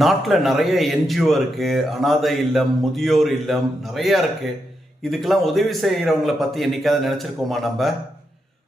நாட்டில் நிறைய என்ஜிஓ இருக்குது அனாதை இல்லம் முதியோர் இல்லம் நிறையா இருக்குது இதுக்கெல்லாம் உதவி செய்கிறவங்கள பற்றி என்னைக்காவது நினச்சிருக்கோமா நம்ம?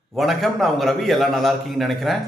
வணக்கம் நான் உங்கள் ரவி. எல்லாம் நல்லா இருக்கீங்கன்னு நினைக்கிறேன்.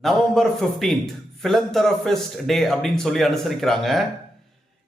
நவம்பர் 15th philanthropist டே அப்படின்னு சொல்லி அனுசரிக்கிறாங்க.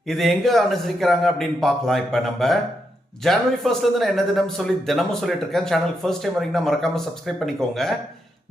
இது எங்கே அனுசரிக்கிறாங்க அப்படின்னு பார்க்கலாம் இப்போ நம்ம. ஜனவரி ஃபர்ஸ்ட்லேருந்து நான் என்ன தினம் சொல்லி தினமும் சொல்லிட்டு இருக்கேன். சேனலுக்கு ஃபர்ஸ்ட் டைம் வரீங்கன்னா மறக்காமல் சப்ஸ்கிரைப் பண்ணிக்கோங்க.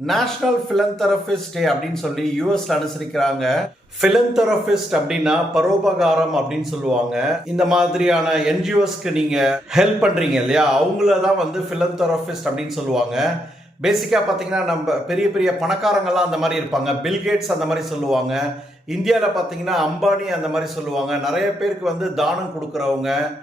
நேஷனல் philanthropist டே அப்படின்னு சொல்லி யூஎஸ்ல அனுசரிக்கிறாங்க. Philanthropist அப்படின்னா பரோபகாரம் அப்படின்னு சொல்லுவாங்க. இந்த மாதிரியான என்ஜிஓஸ்க்கு நீங்க ஹெல்ப் பண்றீங்க இல்லையா? அவங்கள தான் வந்து philanthropist அப்படின்னு சொல்லுவாங்க. பேசிக்காக பார்த்தீங்கன்னா நம்ம பெரிய பெரிய பணக்காரங்கள்லாம் அந்த மாதிரி இருப்பாங்க. பில்கேட்ஸ் அந்த மாதிரி சொல்லுவாங்க. இந்தியாவில் பார்த்தீங்கன்னா அம்பானி அந்த மாதிரி சொல்லுவாங்க. நிறைய பேருக்கு வந்து தானம் கொடுக்குறவங்க.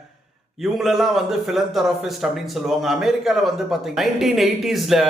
இவங்களெல்லாம் வந்து ஃபிலந்தராபிஸ்ட் அப்படின்னு சொல்லுவாங்க. அமெரிக்காவில் வந்து பார்த்தீங்கன்னா நைன்டீன் எயிட்டிஸில்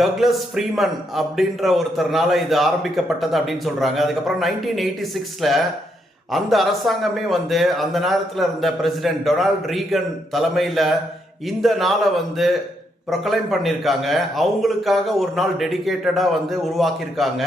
டக்ளஸ் ஃப்ரீமன் அப்படின்ற ஒருத்தர்னால இது ஆரம்பிக்கப்பட்டது அப்படின்னு சொல்கிறாங்க அதுக்கப்புறம் நைன்டீன் எயிட்டி சிக்ஸில் அந்த அரசாங்கமே வந்து அந்த நேரத்தில் இருந்த பிரசிடென்ட் டொனால்ட் ரீகன் தலைமையில் இந்த நாளை வந்து ப்ரொக்ளைம் பண்ணியிருக்காங்க. அவங்களுக்காக ஒரு நாள் டெடிகேட்டடாக வந்து உருவாக்கியிருக்காங்க.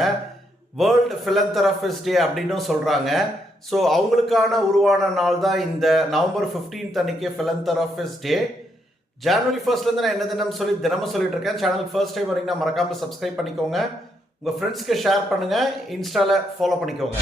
வேர்ல்டு philanthropist டே அப்படின்னும் சொல்கிறாங்க ஸோ அவங்களுக்கான உருவான நாள் தான் இந்த நவம்பர் 15th அன்னைக்கு philanthropist டே ஜனவரி ஃபர்ஸ்ட்லேருந்து நான் என்ன தினம் சொல்லி தினமும் சொல்லிட்டு இருக்கேன். சேனல் ஃபர்ஸ்ட் டைம் வரீங்கன்னா மறக்காமல் சப்ஸ்கிரைப் பண்ணிக்கோங்க. உங்கள் ஃப்ரெண்ட்ஸ்க்கு ஷேர் பண்ணுங்கள் இன்ஸ்டாவில் ஃபாலோ பண்ணிக்கோங்க.